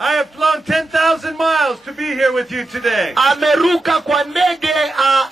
I have flown 10,000 miles to be here with you today. ameruka kwa ndege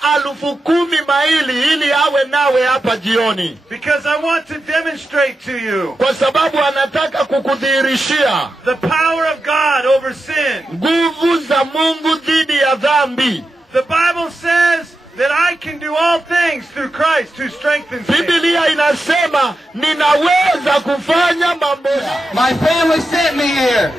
alufu kumi maili ili awe nawe hapa jioni, Because I want to demonstrate to you kwa sababu anataka kukudhihirishia the power of God over sin. nguvu za Mungu dhidi ya dhambi. The Bible says that I can do all things through Christ who strengthens me. Biblia inasema ninaweza kufanya mambo My family sent me here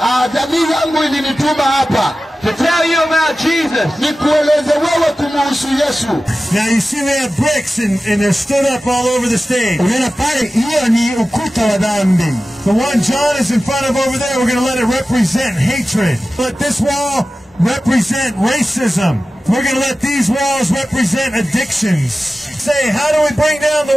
Ah, jamii yangu ilinituma hapa to tell you about Jesus. nikueleze wewe kumuhusu Yesu. Now you see they have bricks and, and they're stood up all over the stage. Unaona pale, hiyo ni ukuta wa dhambi. The one John is in front of over there, we're going to let it represent hatred. Let this wall represent racism. We're going to let these walls represent addictions. Say, how do we bring down the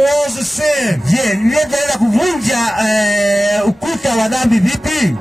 walls of sin? Je, ninaweza kuvunja eh, ukuta wa dhambi vipi?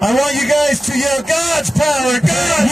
I want you guys to yell, God's power, God's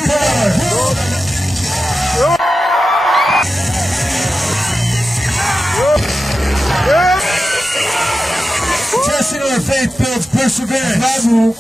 Sababu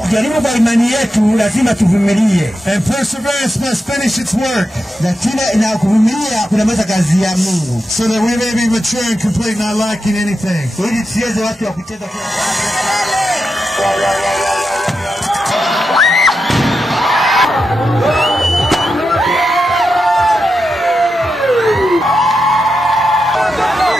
kujaribu kwa imani yetu lazima tuvumilie, And perseverance must finish its work. Lakini na kuvumilia kunamaliza kazi ya Mungu, so that we may be mature and complete, not lacking anything. ili tusiweze watu wa kucheza. Kwa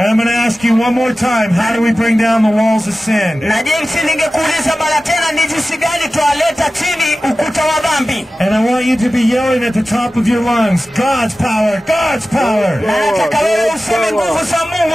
And I'm going to ask you one more time, how do we bring down the walls of sin? na jinsi ningekuuliza mara tena ni jinsi gani twaleta chini ukuta wa dhambi And I want you to be yelling at the top of your lungs, God's power, God's power. na nataka wewe useme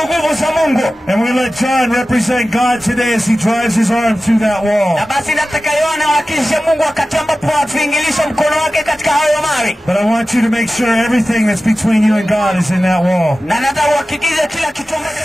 nguvu za mungu nguvu za mungu And we let John represent God today as he drives his arm through that wall. na basi nataka yohana wakilishe mungu wakati ambapo atuingilisha mkono wake katika hayo mawe But I want you to make sure everything that's between you and God is in that wall. na nataka uhakikishe kila kitu ambacho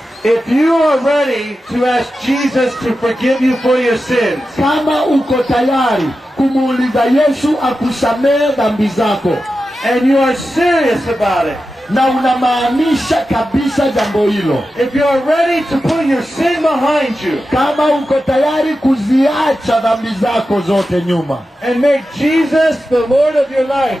If you are ready to ask Jesus to forgive you for your sins, kama uko tayari kumuuliza Yesu akusamehe dhambi zako. And you are serious about it, na unamaanisha kabisa jambo hilo, if you are ready to put your sin behind you kama uko tayari kuziacha dhambi zako zote nyuma. and make Jesus the Lord of your life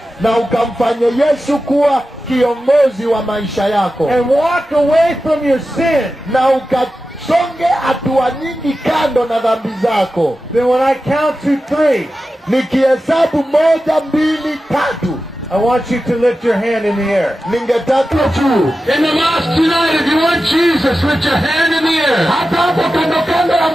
na ukamfanye Yesu kuwa kiongozi wa maisha yako. and walk away from your sin, na uka songe hatua nyingi kando na dhambi zako, then when I count to three, nikihesabu moja, mbili, tatu, I want you to lift your hand in the air. ningetaka juu In the mosque tonight, if you want Jesus, lift your hand in the air. hata hapo kando kando ya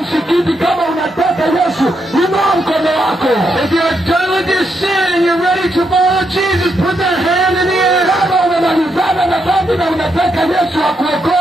msikiti, kama unataka Yesu, inua mkono wako. If you're done with your sin and you're ready to follow Jesus, put that hand in the air. Kama umemalizana na dhambi na unataka Yesu akuokoe, nyanyua mkono wako.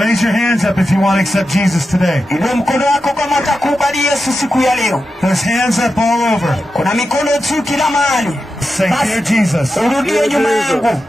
Raise your hands up if you want to accept Jesus today. inua mkono wako kama utakubali yesu siku ya leo There's hands up all over. kuna mikono juu kila mahali Say, Dear Jesus, urudie nyuma yangu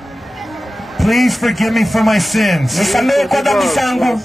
please forgive me for my sins. nisamehe kwa dhambi zangu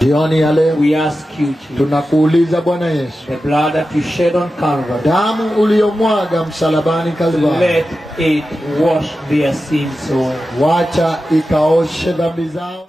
Jioni ya leo We ask you, Jesus, tunakuuliza Bwana Yesu, the blood that you shed on Calvary, damu uliyomwaga msalabani Kalvari, let it wash their sins away. wacha ikaoshe dhambi zao.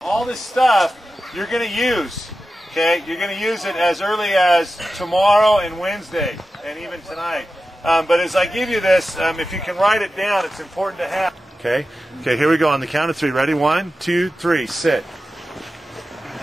All this stuff you're going to use. Okay, you're going to use it as early as tomorrow and Wednesday, and even tonight. Um, but as I give you this, um, if you can write it down, it's important to have. Okay. Okay. Here we go on the count of three. Ready? One, two, three. Sit.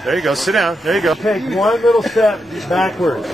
There you go. Sit down. There you go. Take one little step backwards.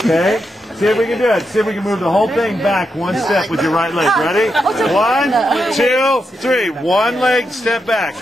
Okay. See if we can do it. See if we can move the whole thing back one step with your right leg. Ready? One, two, three. One leg, step back.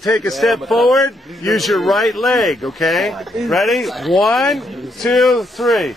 Take a step forward. Use your right leg, okay? Ready? One, two, three.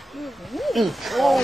Fall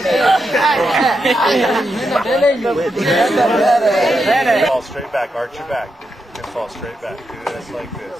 straight back, arch your back. Can fall straight back. Do this like this.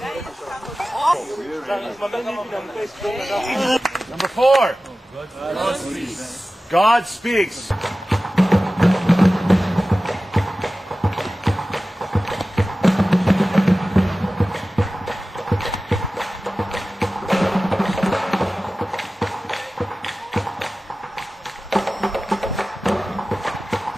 Number four. God speaks. Tatangaza neno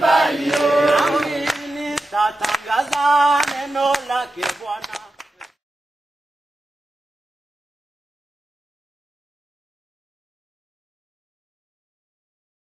lake